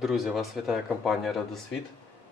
Друзі, вас вітає компанія Радосвіт.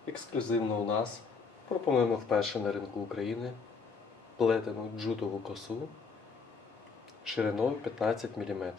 Ексклюзивно у нас пропонуємо вперше на ринку України плетену джутову косу шириною 15 мм.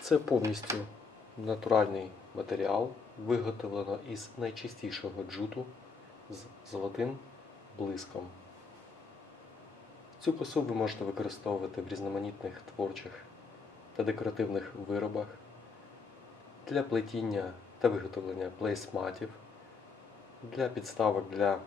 Це повністю натуральний матеріал, виготовлено із найчистішого джуту з золотим блиском. Цю косу ви можете використовувати в різноманітних творчих та декоративних виробах для плетіння та виготовлення плейсматів, для підставок для е,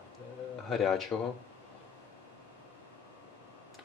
гарячого,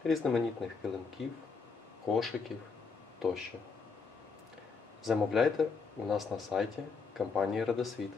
різноманітних килимків, кошиків тощо. Замовляйте у нас на сайті компанії Радосвіт.